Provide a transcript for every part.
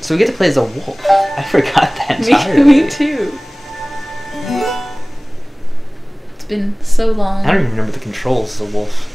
So we get to play as a wolf. I forgot that entirely. me too. It's been so long. I don't even remember the controls as a wolf.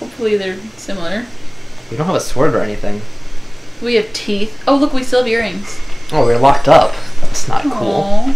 Hopefully they're similar. We don't have a sword or anything. We have teeth. Oh, look, we still have earrings. Oh, we're locked up. That's not cool.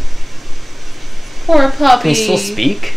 Poor puppy. Can we still speak?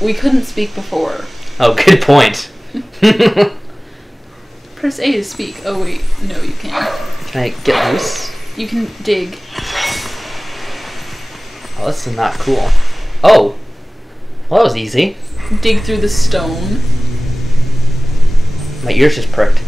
We couldn't speak before. Oh, good point. Press A to speak. Oh wait, no, you can't. I get loose? You can dig. Oh, this is not cool. Oh! Well, that was easy. Dig through the stone. My ears just pricked.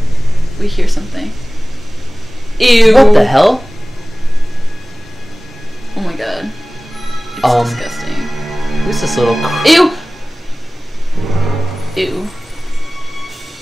We hear something. Ew. What the hell? Oh my god. It's Um, disgusting. Who's this little... Ew. Ew.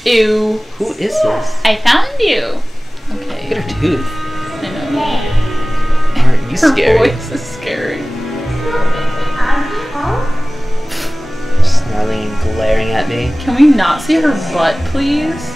Ew. Who is this? I found you. Look Okay. at her tooth. I know. Aren't you Her scary? voice is scary. Snarling and glaring at me. Can we not see her butt, please?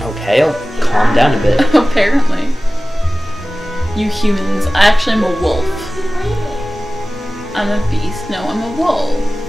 Okay, I'll calm down a bit. Apparently. You humans. I actually am a wolf. I'm a beast. No, I'm a wolf.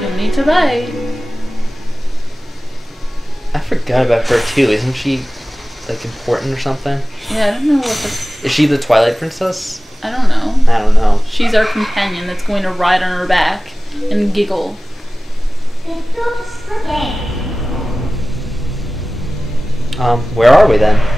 No need to bite. I forgot about her too. Isn't she like important or something? Yeah, I don't know what the. Is she the Twilight Princess? I don't know. I don't know. She's our companion that's going to ride on her back and giggle. Um, where are we then?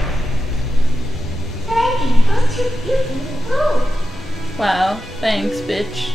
Wow, thanks, bitch.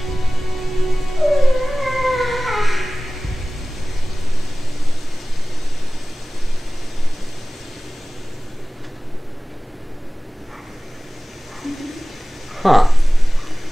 Huh.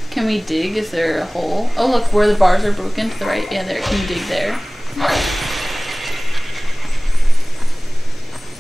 Can we dig? Is there a hole? Oh, look, where the bars are broken to the right. Yeah, there. Can you dig there?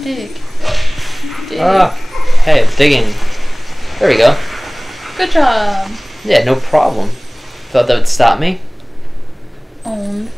Dig. Dig. Ah, hey, digging. There we go. Good job. Yeah, no problem. Thought that would stop me. Owned.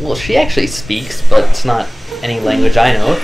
Well, she actually speaks, but it's not any language I know.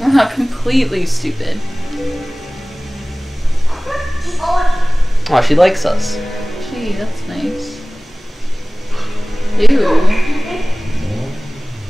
We're not completely stupid. Oh, she likes us. Gee, that's nice. Ew.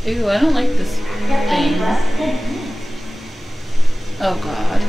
Ew, I don't like this thing. Oh god.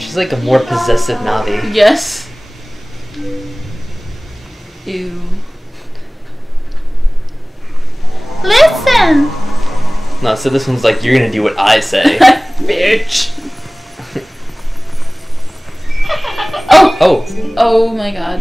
She's like a more possessive Navi. Yes. Ew. Listen! No, so this one's like, you're gonna do what I say. Bitch. oh! oh, Oh my god.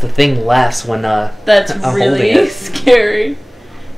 the thing laughs when, uh, That's I'm holding really it. scary.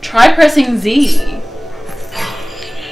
Try pressing Z. Um,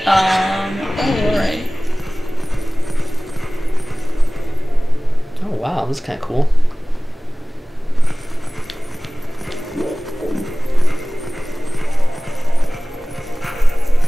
oh, alright. Wow, this is kind of cool.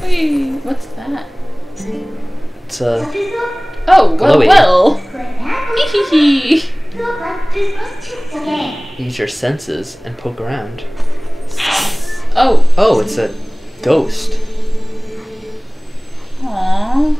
Whee, what's that? It's, uh, Oh, well, Glowy. well. Use your senses and poke around. Oh, Oh, it's a ghost. Aww.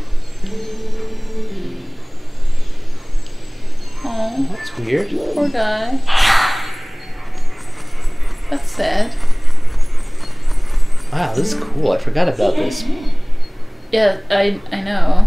That's weird. poor guy. That's sad. Wow, this is cool. I forgot about this. Yeah, I I know.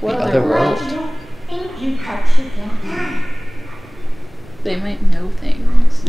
What The other other world? world. They might know things.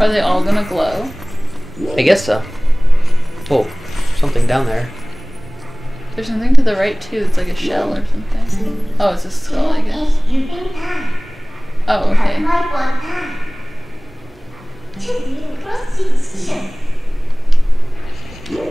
Are they all gonna glow? I guess so. Oh, something down there. There's something to the right too. It's like a shell or something. Oh, it's a skull, I guess. Oh, okay.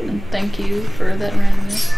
And thank you for that randomness.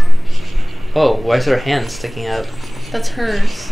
Oh, why is her hand sticking out? That's hers.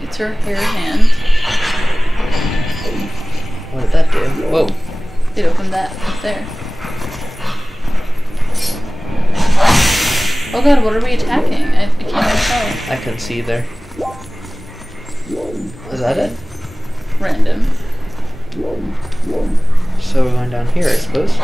It's her hair hand. What did that do? Whoa. It opened that up there. Oh god, what are we attacking? I, I can't even tell. I couldn't see there. Is that it? Random. So we're going down here, I suppose.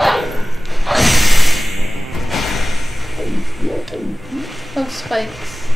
Oh, spikes.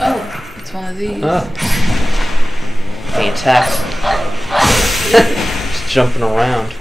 Oh, it's one of these. Ah. Oh. Being attacked. Jumping around.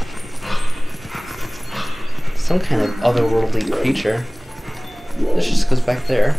Some kind of otherworldly creature. This just goes back there.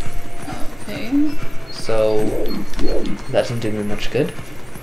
Okay. So that doesn't do me much good.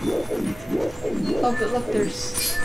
Oh, but look, there's.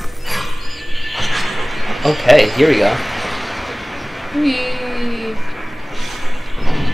Okay, here we go. Whee!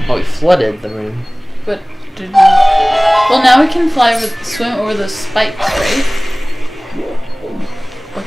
Oh, we flooded the room. But did we? Well, now we can fly over, swim over those spikes, right?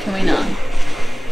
Can we not?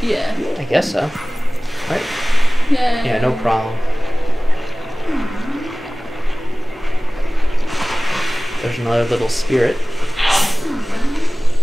Yeah. I guess so. Right? Yeah. Yeah, no problem. There's another little spirit.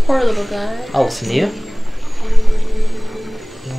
Poor little guy. Oh, I'll listen to you. One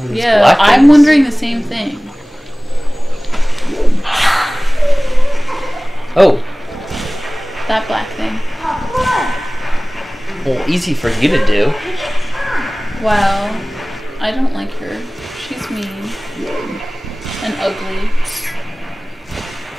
of these Yeah, I'm things. wondering the same thing. Oh, That black thing. well, easy for you to do. Wow. I don't like her. She's mean. And ugly.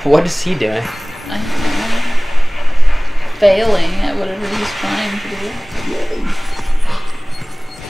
What is he doing? I don't know. Failing at whatever he's trying to do.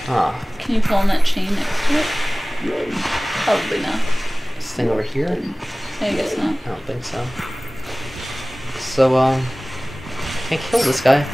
Ah, Can you pull on that chain next to it? Probably not. this thing over here? I guess not. I don't think so. So, um, can't kill this guy.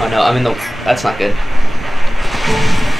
Oh no, I'm in the. That's not good.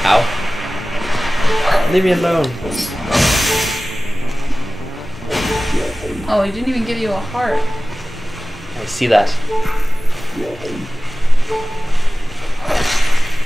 Ow. Leave me alone. Oh, he didn't even give you a heart. I see that.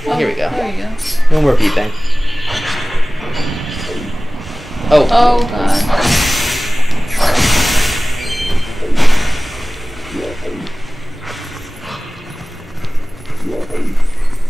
Oh, Here we go. There you go. No more beeping. Oh, Oh god.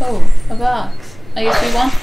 Oh, a box. I guess we want.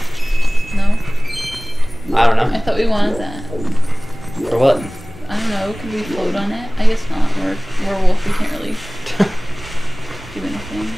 No, I don't know. I thought we wanted that. For what? I don't know. Could we float on it? I guess not. We're werewolf. We can't really do anything.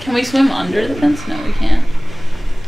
Can we swim under the fence? No, we can't.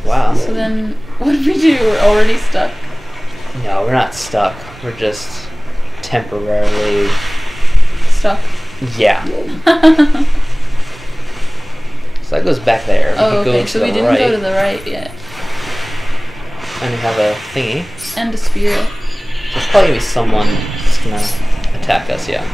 wow. So then, what do we do? We're already stuck. No, we're not stuck. We're just temporarily. Stuck. Yeah. So that goes back there. Oh, okay. So we didn't right, go to the right yet. and we have a thingy. And a spirit. There's probably gonna be someone that's gonna attack us. Yeah.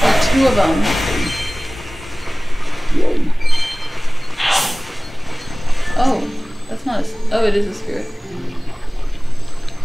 Or two of them. Oh, that's not a. Oh, it is a spirit.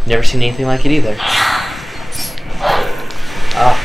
Never seen anything like it either. Ah.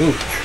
Um, Ooh.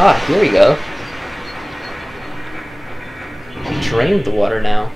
Ah, here we go. We drained the water now.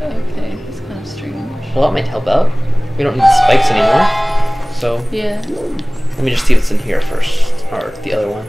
okay, that's kind of strange. Well, that might help out. We don't need the spikes anymore. So, Yeah. let me just see what's in here first. Or the other one.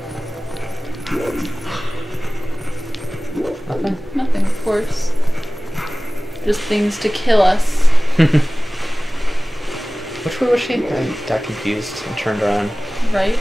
Nothing? Nothing, of course. Just things to kill us. Which way was she? I got confused and turned around. Right?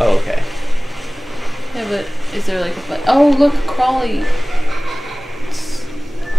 Oh, okay. Yeah, but is there like a button? Oh, look, Crawley. Let's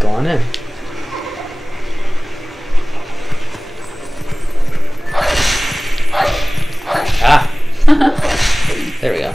go on in. Ah! there we go.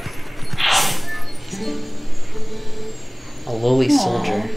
A lowly Aw. soldier.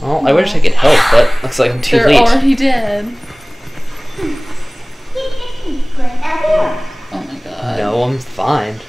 Well, I wish I could help, but looks like I'm too They're late. already dead. Oh my god. No, I'm fine.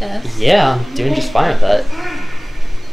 Yes. Yeah, doing just fine with that.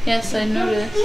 Yes, I noticed.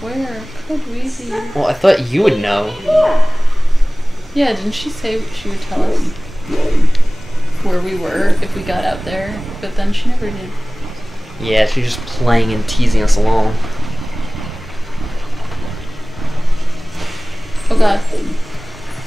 Where could we be? Well, I thought you would know. Yeah, didn't she say she would tell us where we were if we got out there? But then she never did. Yeah, she's just playing and teasing us along. Oh god.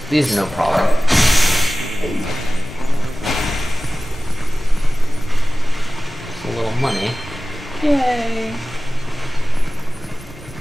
These are no problem. A little money. Yay.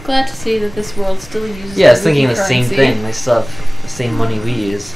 Glad to see that this world still uses. Yeah, I was thinking the same thing. They still have the same money we use.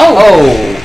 Oh,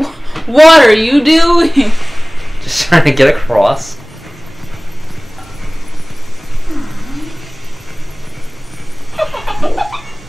Oh! what are you doing? Just trying to get across.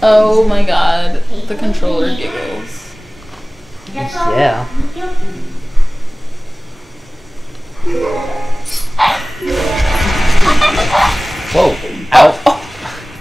Oh my god, the controller giggles. Yeah. Whoa. Ow. Oh.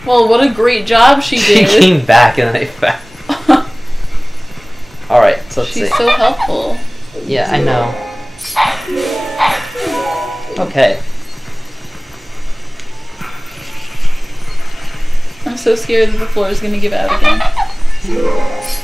Well, what a great job she did. She came back and I fell. Alright, so She's see. so helpful. Yeah, I know. Okay. I'm so scared that the floor is gonna give out again.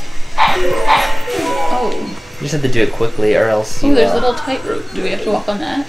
Just have to do it quickly or else Oh, you, there's uh, a little tightrope. Do we have to walk on that?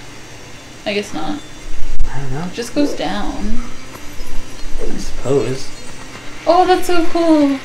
I guess not. I don't know. It just goes down. I suppose. Oh, that's so cool.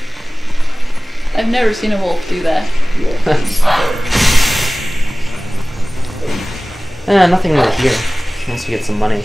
I've never seen a wolf do that. Eh, nothing really here. Once we get some money.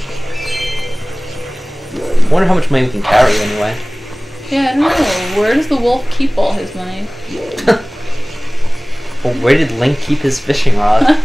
wonder how much money we can carry anyway. Yeah, I don't know. Where does the wolf keep all his money? Well, where did Link keep his fishing rod?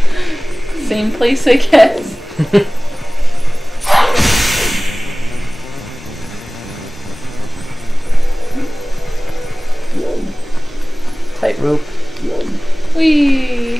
Same place, I guess. Tightrope. Whee!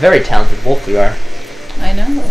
Very talented wolf we are. I know.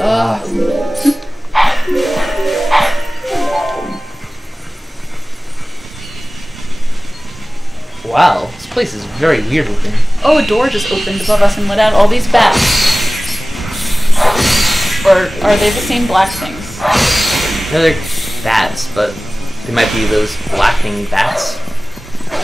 Uh, Wow, this place is very weird looking. oh, a door just opened above us and let out all these bats. Or are they the same black things? No, they're bats, but they might be those blackening bats.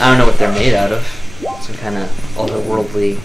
I don't know what they're made out of. Some kind of otherworldly,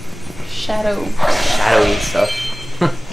Shadow. shadowy stuff.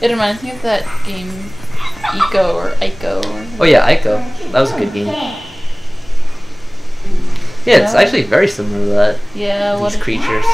It reminds me of that game, Eco or Ico. Or oh yeah, Ico. That was a good game. Yeah, it's actually very similar to that. Yeah, what? These creatures.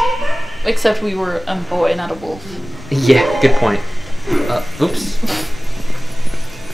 Except we were a boy, not a wolf. Yeah, good point. Uh, oops.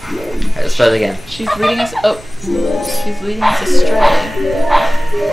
Alright, let's try it again. She's leading us. Oh, she's leading us astray.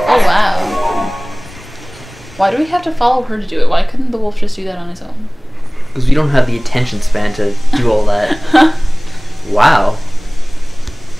Oh wow. Why do we have to follow her to do it? Why couldn't the wolf just do that on his own? Because we don't have the attention span to do all that. Wow.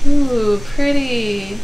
Ooh, pretty.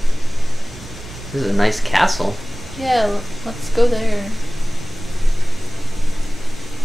This is a nice castle. Yeah, let's go there.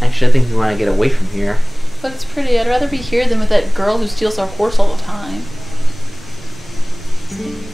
Actually, I think we want to get away from here. But it's pretty. I'd rather be here than with that girl who steals our horse all the time.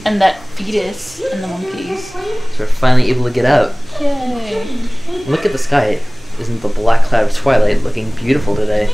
And that fetus and the monkeys. So we're finally able to get out. Yay. Look at the sky. Isn't the black cloud of twilight looking beautiful today?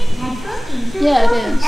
Yeah, it is.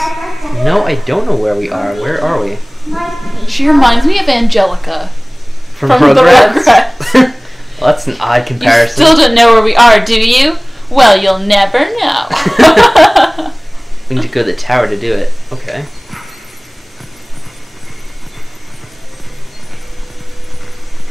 No, I don't know where we are. Where are we? She reminds me of Angelica. From, From the Rugrats? well, that's an odd You comparison. still don't know where we are, do you? Well, you'll never know. We need to go to the tower to do it. Okay.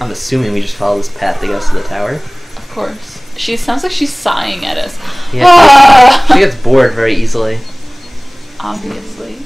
I'm assuming we just follow this path that goes to the tower. of course. She sounds like she's sighing at us. Yeah. Ah! She gets bored very easily. Obviously.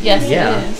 Yes, Yeah. it is.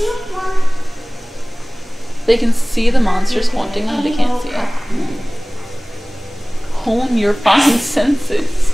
They can see the monsters haunting them, they can't see it. Hone your fine senses.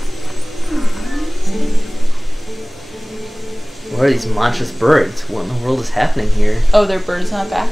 What are these monstrous birds? What in the world is happening here? Oh, there are birds on our back.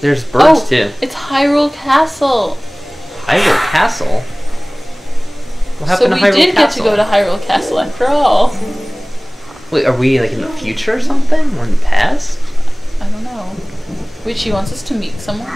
There's birds oh, too. It's Hyrule Castle. Hyrule Castle. What So happened we to Hyrule did get to go to Hyrule Castle after all. Wait, are we like in the future or something? Or in the past? I don't know. Wait, she wants us to meet someone?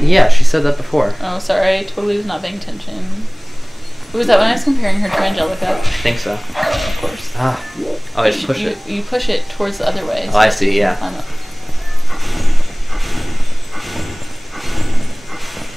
Yeah, she said that before. Oh, sorry, I totally was not paying attention. Was that when I was comparing her to Angelica? I think so. Of course. Ah. Oh, I just push you, it. You push it towards the other way. Oh, I see, yeah.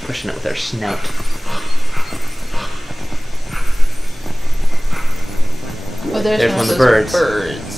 Pushing it with our snout. there's, one, of the birds. birds.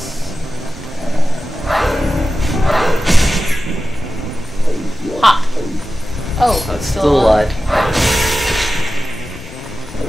Oh, that's still, still alive. I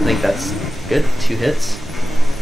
think that's good. Two hits.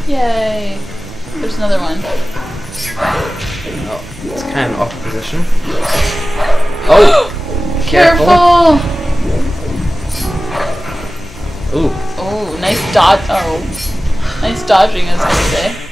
Yay. There's another one. Oh, it's kind of off position. Oh! careful! careful. Ooh. Oh, nice dodge. Oh. Nice dodging, as I say.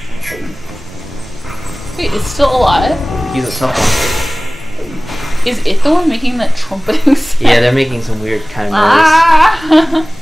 Wait, it's still alive? he's a tough. Is it the one making that trumpeting sound? Yeah, they're making some weird kind of noise. Ah!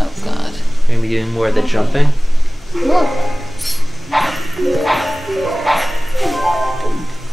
oh god. Maybe doing more of the jumping.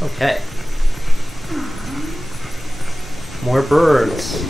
Okay. More birds.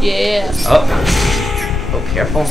Yeah. Oh. Oh, careful.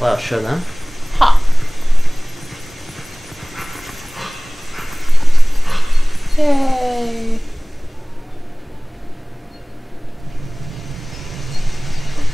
Well, I'll show them. Ha. Yay.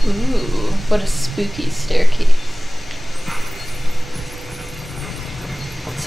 Ooh, what a spooky staircase.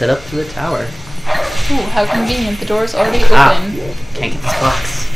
Let's up to the tower. Ooh, how convenient. The door's already open. Ah. Can't get this box.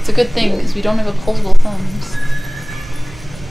It's a good thing because we don't have opposable thumbs.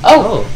Oh, Oh.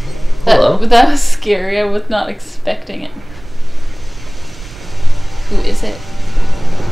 that, Hello. that was scary. I was not expecting it. Who is it?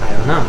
I don't know.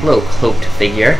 Hello, cloaked figure.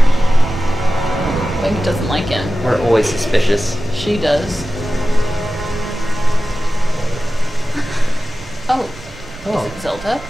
Link doesn't like him. We're always suspicious. She does. Oh, Oh. is it Zelda?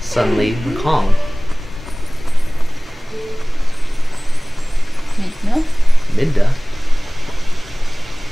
Suddenly, Kong. No. Midna.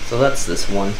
So that's this one.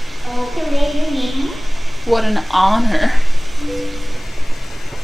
What an honor.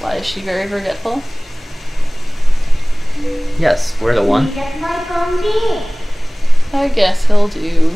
Why is she very forgetful? Yes, we're the one. I guess he'll do.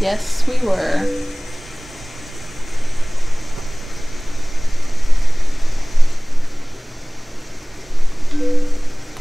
Yes, we were.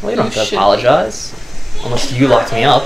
Well, you You don't have to apologize. Unless you locked me up.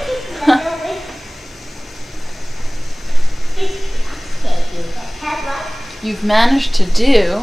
You've managed to do.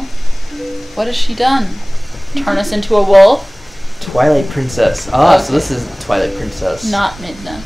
What has she done? Turn us into a wolf? Twilight Princess. Ah, so this is Twilight Princess. Not Midna.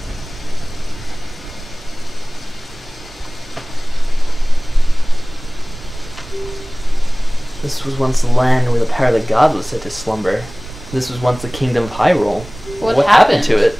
This was once the land where the power of the god was said to slumber. This was once the kingdom of Hyrule. What, happened to it?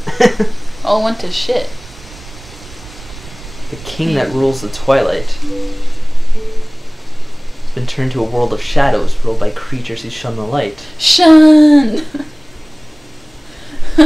All went to shit. the king that rules the twilight has been turned to a world of shadows ruled by creatures who shun the light. Shun!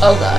oh god.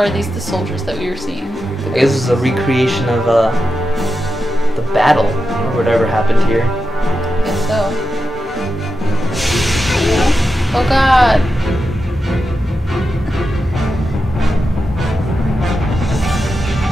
Or are these the soldiers that we were seeing? I guess this is a recreation of uh, the battle or whatever happened here. I guess so. Oh god!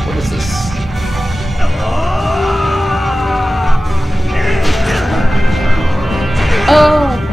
What is this? Oh!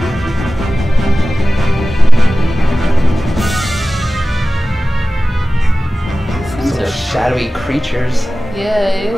Shadowy creatures. Yeah, ew.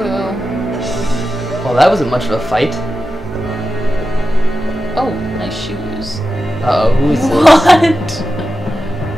Well, that wasn't much of a fight. Oh, nice shoes. Uh oh, who is this?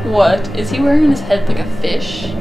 What? What? Is he wearing on his head like a fish?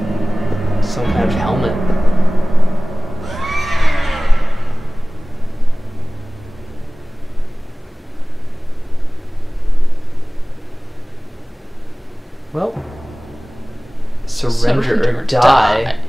Some kind of helmet. Well, surrender, or die. Ah.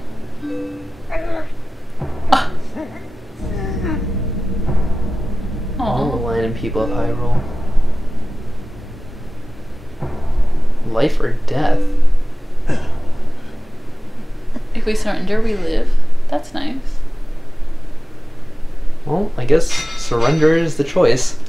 All the Aw. land and people of Hyrule. Life or death? If we surrender, we live. That's nice. Well, I guess surrender is the choice.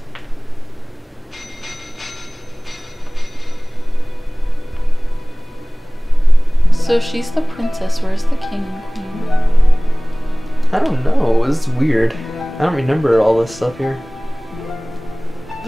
So she's the princess. Where's the king and queen? I don't know. It's weird. I don't remember all this stuff here.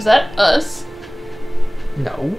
Was that us? No.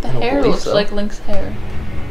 The hair looks so. like Link's hair.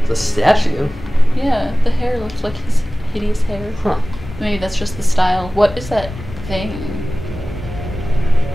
The statue. Yeah, the hair looks like his hideous hair. Huh. Maybe that's just the style. What is that thing?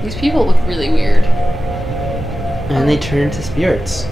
These people look really weird. And they turn into spirits.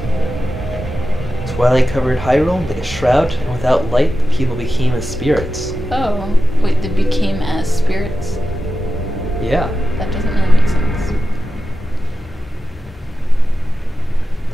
Twilight covered Hyrule like a shroud, and without light, the people became as spirits. Oh, wait, they became as spirits? Yeah. That doesn't really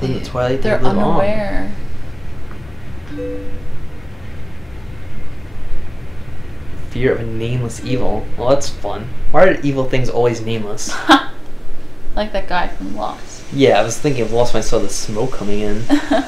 the Twilight They're they live on. unaware. Fear of a nameless evil. Well, that's fun. Why are evil things always nameless? like that guy from Lost. Yeah, I was thinking of Lost when I saw the smoke coming in.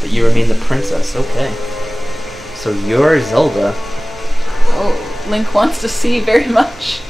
But you remain the princess, okay. So you're Zelda. oh, Link wants to see very much.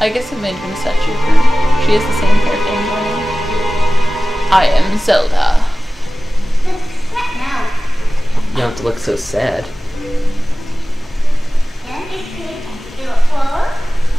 I guess it may have been a her. She has the same hair thing going. I am Zelda. You don't have to look so sad.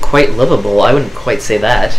Quite livable, I wouldn't quite say that.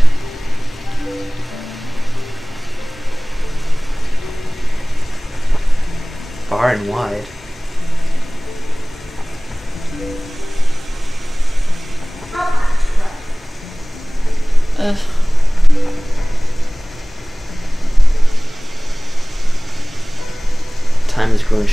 Far and wide.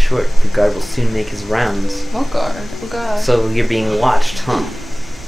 Short. The guard will soon make his rounds. Oh god. Oh god. So you're being watched, huh?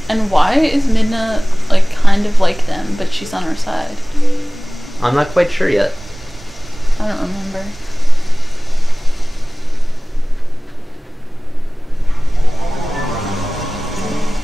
and why is Midna like kind of like them, but she's on our side? I'm not quite sure yet. I don't remember.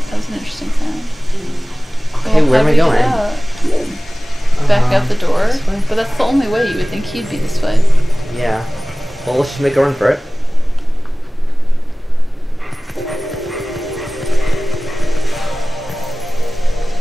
That was an interesting sound. Okay, Well, where am I we going? out? Back out uh-huh. the door? But that's the only way. You would think he'd be this way. Yeah. Well, let's just make a run for it.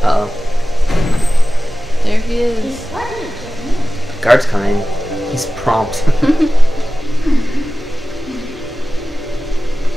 Uh oh. There he is. Guard's coming. He's prompt.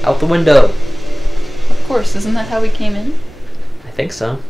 Out the window. Of course, isn't that how we came in? I think so.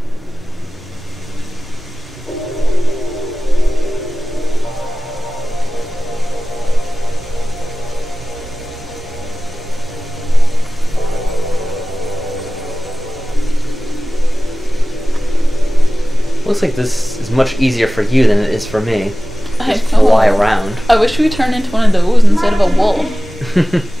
Looks like this is much easier for you than it is for me. I Just know. fly around. I wish we turned into one of those instead of a wolf.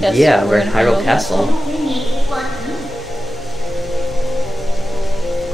Yes, Yeah, we're in Hyrule Castle.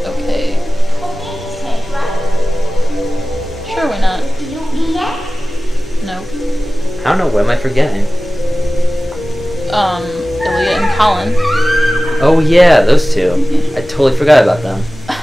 Okay. Sure, why not? No. I don't know, what am I forgetting? Um, Ilia and Colin. Oh yeah, those two. I totally forgot about them.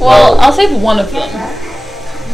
well, Well- I'll save one of them.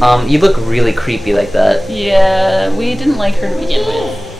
Um, you look really creepy like that. Yeah, we didn't like her to begin with.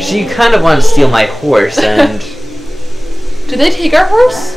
she kind of wanted to steal my horse, and Did they take our horse?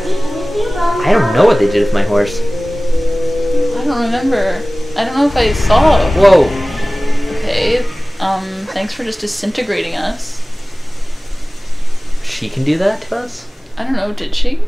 I don't know what they did with my horse. I don't remember. I don't know if I saw. Whoa! Okay. Um, thanks for just disintegrating us. She can do that to us? I don't know, did she?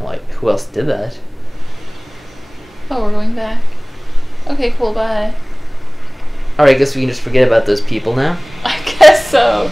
Like, who else did that? Oh, we're going back. Okay, cool, bye. Alright, I guess we can just forget about those people now. I guess so.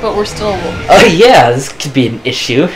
But we're still a wolf. Oh yeah, this could be an issue.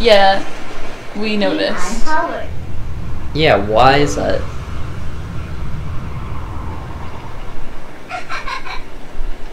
Yeah, we noticed. Yeah, why is that?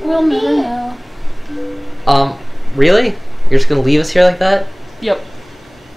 We'll never know. Um, really? You're just gonna leave us here like that? Yep.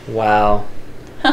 Wow.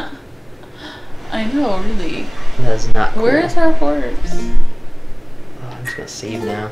I know, really. That is not cool. Where is our horse? Oh, I'm just gonna save now.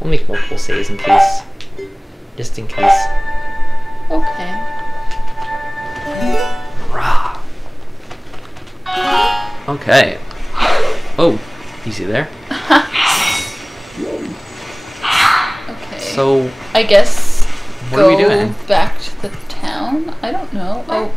We'll make multiple saves in case. Just in case. Okay. Rah. Okay. Oh, easy there. Okay. So, I guess what go are we doing? back to the town. I don't know. Oh.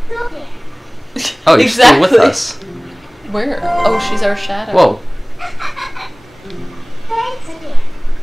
Oh, you're still with us. Where? Oh, she's our shadow. Whoa.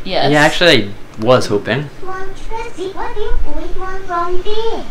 Yes. Yeah, actually, I was hoping. What do you always want from there?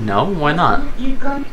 No, why not? You The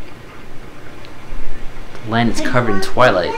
land is covered in twilight.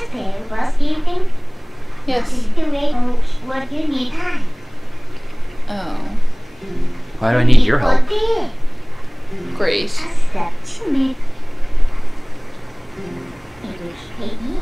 Yes. to make what you need time. Oh, Why do I need your help? There. great. Accept me. It is me.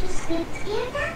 Just sit here.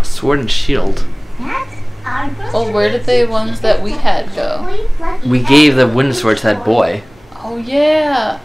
A sword and shield. That's our Well, where did the ones that we had go? We gave the wind sword to that boy, Oh yeah.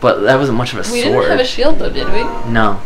but that wasn't much of a We sword. didn't have a shield though, did we? No.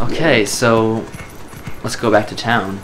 Okay, so let's go back to town.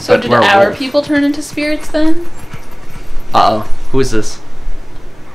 So But did our wolf. people turn into spirits then? Uh oh, who is this?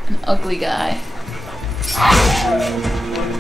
An ugly guy.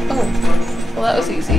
Oh, well that was easy.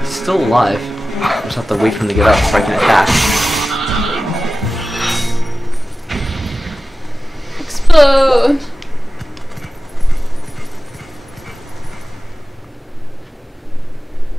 He's still alive. I Just have to wait for him to get up so I can attack. Explode!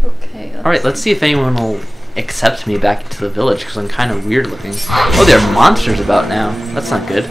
Okay. All right, let's see if anyone will accept me back into the village because I'm kind of weird looking. Oh, there are monsters about now. That's not good.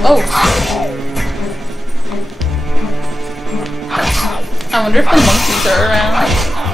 Oh. I wonder if the monkeys are around.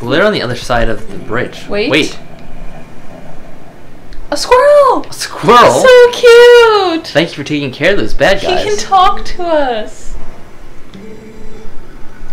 Well, they're on the other side of the bridge. Wait. Wait. A squirrel! A squirrel? So cute! Thank you for taking care of those bad guys. He can talk to us.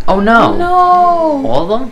oh no. Oh, no. All of them?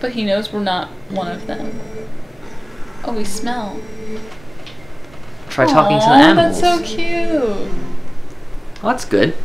But he knows we're not one of them. Oh, we smell. Try talking to the animals. That's so cute. Well, that's good.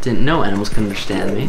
Didn't know animals could understand me.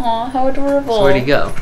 Aw, how adorable. So where'd he go?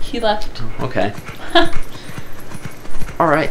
He left. Okay. Alright.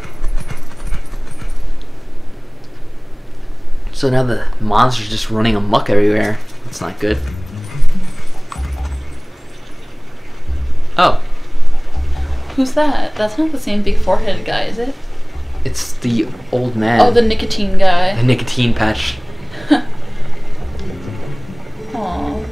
So now the monster's just running amok everywhere. That's not good. Oh, Who's that? That's not the same big forehead guy, is it? it's the old man. Oh, the nicotine guy. the nicotine patch. Aw.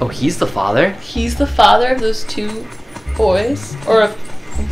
Oh, he's the father? He's the father of those two boys? Or of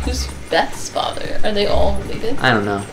who's Beth's father? Are they all related? I don't know.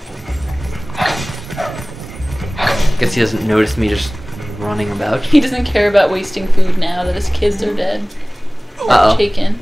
Guess he doesn't notice me just running about. He doesn't care about wasting food now that his kids are dead. Uh-oh. taken.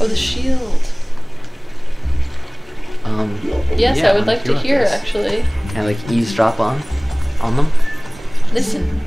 Oh, the shield. Um, Yes, yeah, I would I'm like to hear, this. actually. Can I like eavesdrop on, on them? Listen.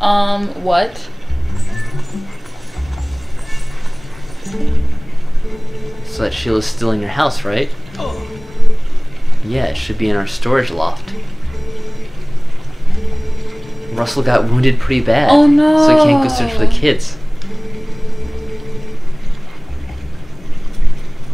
Um, what? So that shield is still in your house, right? Oh. Yeah, it should be in our storage loft. Rusl got wounded pretty bad. Oh, no. So he can't go search for the kids.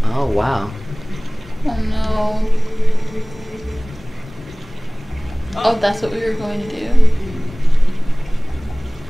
Oh wow. Oh no. Oh, that's what we were going to do?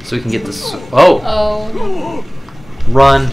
So we can get this. Oh, Oh. run!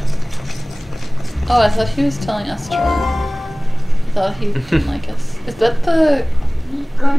Oh, I thought he was telling us to run. I thought he didn't like us. Is that the.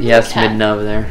Yeah, it's Midna over there.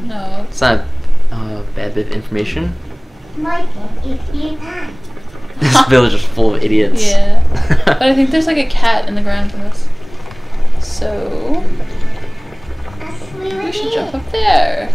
No. It's not a bad bit of information. Mike, it's your time. This village is full of idiots. Yeah. But I think there's like a cat in the ground for us. So. We should jump up there.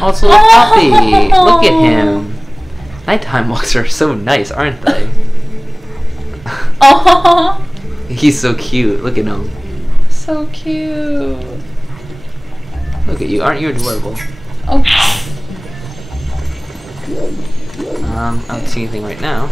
Oh, it's a little puppy. Look at him. Nighttime walks are so nice, aren't they? Oh, He's so cute. Look at him. so cute. Look at you. Aren't you adorable? Oh, Um, I don't see anything right now.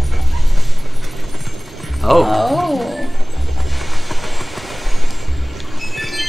Oh. oh.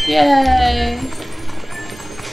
Yay.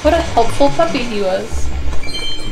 What a helpful puppy he was.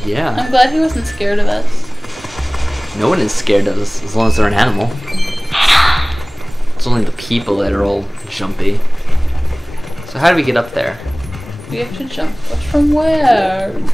Yeah. I'm glad he wasn't scared of us. No one is scared of us as long as they're an animal. It's only the people that are all jumpy. So how do we get up there? We have to jump. But from where? Um,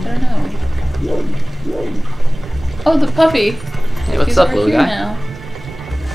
I don't know. Oh, the puppy. Hey, what's He's up, little guy? Now.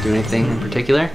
Do anything in particular?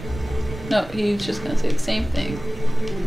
No, he's just gonna say the same thing.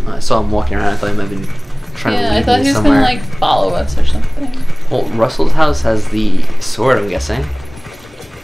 I saw him walking around. I thought he might have been trying to yeah, I thought me he was somewhere. gonna like follow us or something. Well, Rusl's house has the sword. I'm guessing.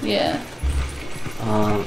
Yeah, Um,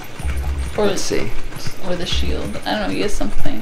or let's see. Or the shield. I don't know. He has something.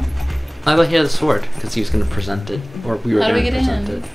I thought he had a sword because he was going to present it, or we were going we to get present in? it.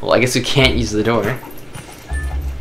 Well, I guess we can't use the door.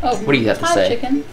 Oh, What do you have to say? chicken.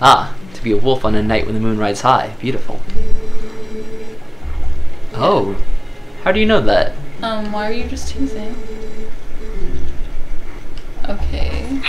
Ah, to be a wolf on a night when the moon rides high. Beautiful. Oh, how do you know that? Um, why are you just teasing? Okay.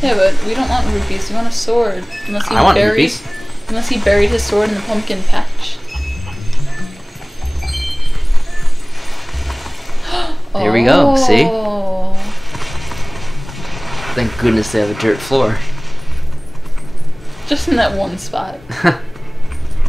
Yeah, but we don't want rupees. We want a sword. Unless he I want rupees. Unless he buried his sword in the pumpkin patch. There we go, see? Oh. Thank goodness they have a dirt floor. Just in that one spot.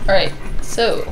Alright, so,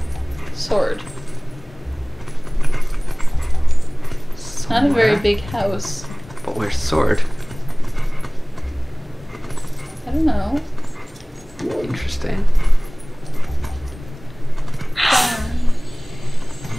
sword. Not a very big house. But where's sword? I don't know. Interesting.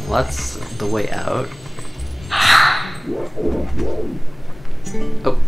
Well, that's the way out. Oh,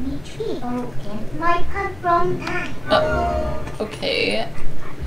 The tree broken might come from time. Oh, okay.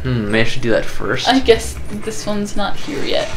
hmm, maybe I should do that first. I guess this one's not here yet.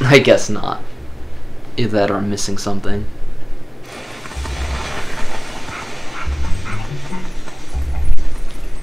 I guess not. Either that or I'm missing something.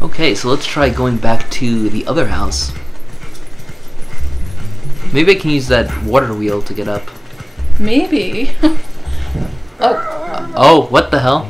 Okay, so let's try going back to the other house. Maybe I can use that water wheel to get up. Maybe. oh, Oh, what the hell?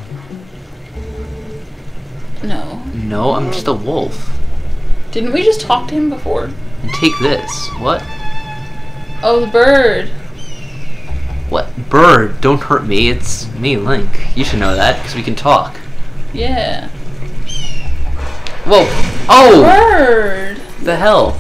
no. No, I'm just a wolf. Didn't we just talk to him before? And take this. What? Oh, the bird. What? Bird, don't hurt me. It's me, Link. You should know that, because we can talk. Yeah. Whoa! Oh! Bird. The hell?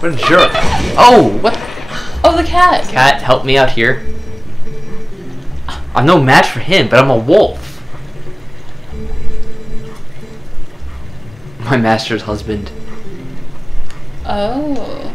What a jerk. Oh, what? Oh, the cat. Cat, help me out here. I'm no match for him, but I'm a wolf. My master's husband. Oh.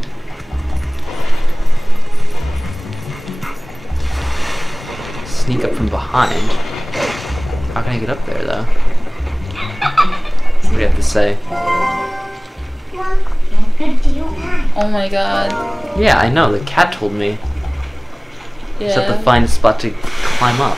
Sneak up from behind. How can I get up there, though? What do you have to say? One can conceal time. Oh my god. Yeah, I know. The cat told me. Yeah. It's at the finest spot to climb up.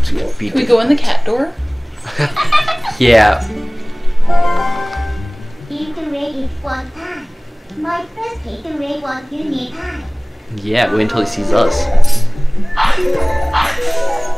Just gonna beat Can we go in the cat door? Yeah. Gatorade is one time. My first Gatorade was unit time. Yeah, wait until he sees us.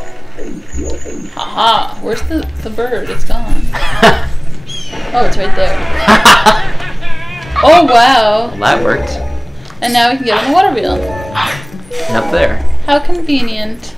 Haha. Where's the, the bird? It's gone. Oh, it's right there. Oh, wow. Well, that worked. And now we can get on the water wheel. And up there. How convenient.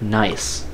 Nice.